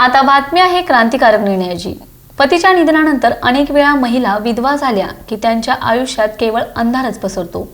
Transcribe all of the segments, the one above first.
आता बातमी आहे क्रांतिकारक निर्णयाची. पतीच्या निधनानंतर अनेक वेळा महिला विधवा झाल्या की त्यांच्या आयुष्यात केवळ अंधारच पसरतो.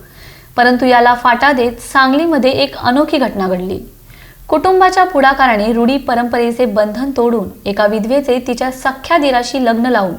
परंतु याला फाटा देत सांगलीमध्ये एक अनोखी घटना घडली. कुटुंबाच्या पुढाकाराने रूढी परंपरेचे बंधन तोडून एका विधवेचे तिच्या सख्ख्या दिराशी लग्न लावून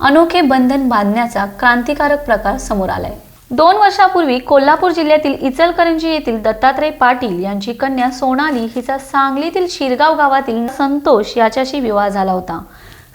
अनोखे बंधन बांधण्याचा क्रांतिकारक प्रकार समोर आलाय. दोन वर्षापूर्वी कोल्हापूर जिल्ह्यातील इचलकरंजी येथील दत्तात्रय पाटील यांची कन्या सोनाली हिचा सांगलीतील शिरगाव गावातील संतोष याच्याशी विवाह झाला होता.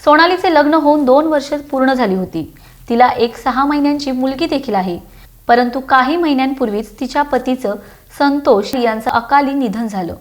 सोनालीचे लग्न होऊन दोन वर्ष पूर्ण झाली होती. तिला एक सहा महिन्यांची मुलगी देखील आहे. परंतु काही महिन्यांपूर्वीच तिच्या पतीचं संतोष यांचं अकाली निधन झालं.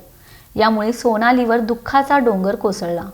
यामुळे सोनालीवर दुःखाचा डोंगर कोसळला.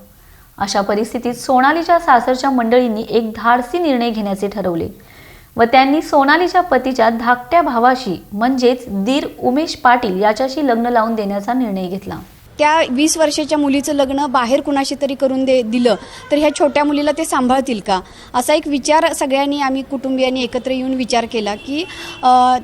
अशा परिस्थितीत सोनालीच्या सासरच्या मंडळींनी एक धाडसी निर्णय घेण्याचे ठरवले. व त्यांनी सोनालीच्या पतीच्या धाकट्या भावाशी म्हणजेच दीर उमेश पाटील याच्याशी लग्न लावून देण्याचा निर्णय घेतला. त्या वीस वर्षाच्या मुलीचं लग्न बाहेर कुणाशी तरी करून दे दिलं तर ह्या छोट्या मुलीला ते सांभाळतील का? असा एक विचार सगळ्यांनी आम्ही कुटुंबियांनी एकत्र येऊन विचार केला की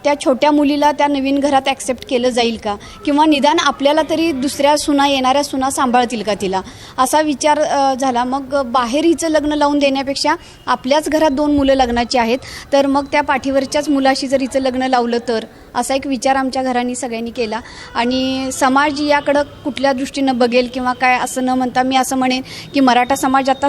त्या छोट्या मुलीला त्या नवीन घरात ॲक्सेप्ट केलं जाईल का? किंवा निदान आपल्याला तरी दुसऱ्या सुना येणाऱ्या सुना सांभाळतील का तिला? असा विचार झाला. मग बाहेर हिचं लग्न लावून देण्यापेक्षा आपल्याच घरात दोन मुलं लग्नाची आहेत तर मग त्या पाठीवरच्याच मुलाशी जर हिचं लग्न लावलं तर? असा एक विचार आमच्या घरांनी सगळ्यांनी केला. आणि समाज याकडं कुठल्या दृष्टीनं बघेल किंवा काय असं न म्हणता मी असं म्हणेन की मराठा समाज आता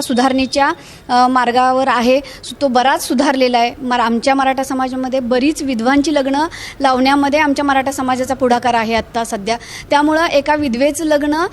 सुधारणेच्या मार्गावर आहे. सु- तो बराच सुधारलेला आहे. मर आमच्या मराठा समाजामध्ये बरीच विधवांची लग्न लावण्यामध्ये आमच्या मराठा समाजाचा पुढाकार आहे आत्ता सध्या. त्यामुळं एका विधवेचं लग्न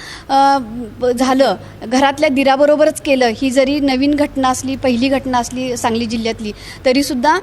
झालं घरातल्या दिराबरोबरच केलं. ही जरी नवीन घटना असली पहिली घटना असली सांगली जिल्ह्यातली तरीसुद्धा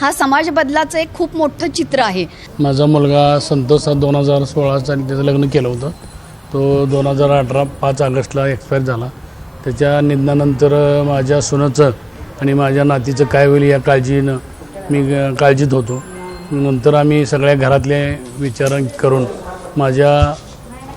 हा समाज बदलाचं एक खूप मोठं चित्र आहे. माझा मुलगा संतोष हा दोन हजार सोळा साली त्याचं लग्न केलं होतं. तो दोन हजार अठरा पाच ऑगस्टला एक्सपायर झाला. त्याच्या निधनानंतर माझ्या सुनाचं आणि माझ्या नातीचं काय होईल या काळजीनं मी काळजीत होतो. नंतर आम्ही सगळ्या घरातले विचार करून माझ्या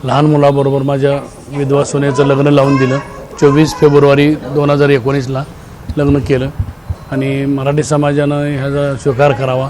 लहान मुलाबरोबर माझ्या विधवा सुनेचं लग्न लावून दिलं. चोवीस फेब्रुवारी दोन हजार एकोणीसला लग्न केलं. आणि मराठी समाजानं ह्याचा स्वीकार करावा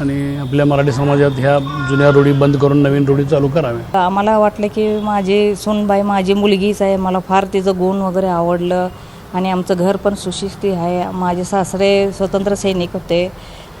आणि आपल्या मराठी समाजात ह्या जुन्या रूढी बंद करून नवीन रूढी चालू कराव्या आम्हाला वाटलं की माझी सूनबाई माझी मुलगीच आहे मला फार तिचं गुण वगैरे आवडलं आणि आमचं घर पण सुशिस्ती आहे. माझे सासरे स्वतंत्र सैनिक होते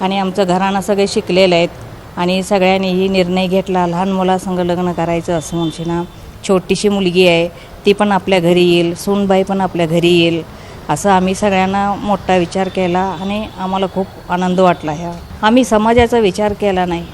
आणि आमचं घराणं सगळे शिकलेले आहेत आणि सगळ्यांनीही निर्णय घेतला लहान मुलासंग लग्न करायचं असं म्हणशी ना छोटीशी मुलगी आहे ती पण आपल्या घरी येईल सूनबाई पण आपल्या घरी येईल. असं आम्ही सगळ्यांना मोठा विचार केला आणि आम्हाला खूप आनंद वाटला ह्या. आम्ही समाजाचा विचार केला नाही.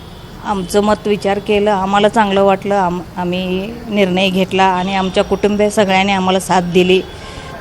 आमचं मत विचार केलं आम्हाला चांगलं वाटलं आम आम्ही निर्णय घेतला आणि आमच्या कुटुंबीय सगळ्यांनी आम्हाला साथ दिली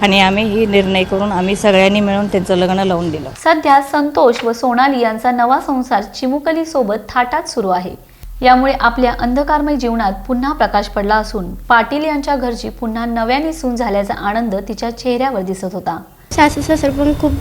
आणि आम्ही ही निर्णय करून आम्ही सगळ्यांनी मिळून त्यांचं लग्न लावून दिलं. सध्या संतोष व सोनाली यांचा नवा संसार चिमुकली सोबत थाटात सुरू आहे. यामुळे आपल्या अंधकारमय जीवनात पुन्हा प्रकाश पडला असून पाटील यांच्या घरची पुन्हा नव्याने सून झाल्याचा आनंद तिच्या चेहऱ्यावर दिसत होता. सासू सासर पण खूप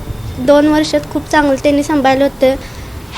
दोन वर्षात खूप चांगलं त्यांनी सांभाळलं होतं.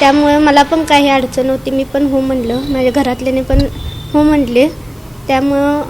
त्यामुळे मला पण काही अडचण होती. मी पण हो म्हणलं. माझ्या घरातल्याने पण हो म्हणले. त्यामुळं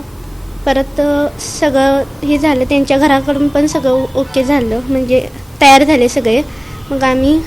परत सगळं हे झालं. त्यांच्या घराकडून पण सगळं ओके झालं. म्हणजे तयार झाले सगळे. मग आम्ही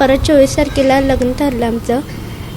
परत चोवीस तारखेला लग्न ठरलं आमचं.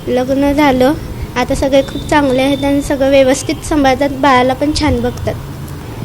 लग्न झालं आता सगळे खूप चांगले आहेत आणि सगळं व्यवस्थित सांभाळतात बाळाला पण छान बघतात.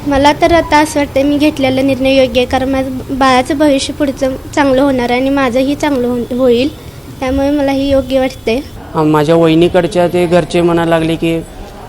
मला तर आता असं वाटतं मी घेतलेला निर्णय योग्य आहे कारण माझं बाळाचं भविष्य पुढचं चांगलं होणार आहे आणि माझंही चांगलं हो होईल. त्यामुळे मला ही योग्य वाटते माझ्या वहिनीकडच्या ते घरचे म्हणायला लागले की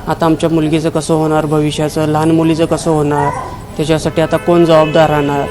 आता आमच्या मुलगीचं कसं होणार भविष्याचं लहान मुलीचं कसं होणार त्याच्यासाठी आता कोण जबाबदार राहणार?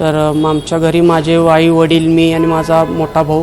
तर मग आमच्या घरी माझे आई वडील मी आणि माझा मोठा भाऊ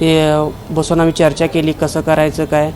ते बसून आम्ही चर्चा केली कसं करायचं काय.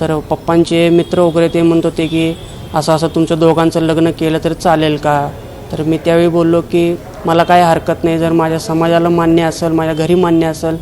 तर पप्पांचे मित्र वगैरे ते म्हणत होते की असं असं तुमच्या दोघांचं लग्न केलं तर चालेल का? तर मी त्यावेळी बोललो की मला काही हरकत नाही. जर माझ्या समाजाला मान्य असेल माझ्या घरी मान्य असेल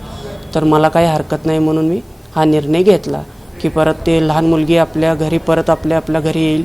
तर मला काही हरकत नाही. म्हणून मी हा निर्णय घेतला की परत ते लहान मुलगी आपल्या घरी परत आपल्या आपल्या घरी येईल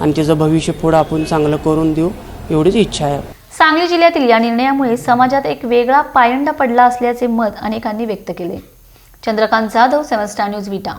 आणि तिचं भविष्य पुढं आपण चांगलं करून देऊ एवढीच इच्छा आहे. सांगली जिल्ह्यातील या निर्णयामुळे समाजात एक वेगळा पायंडा पडला असल्याचे मत अनेकांनी व्यक्त केले. Chandrakant Jadhav seven star news Vita.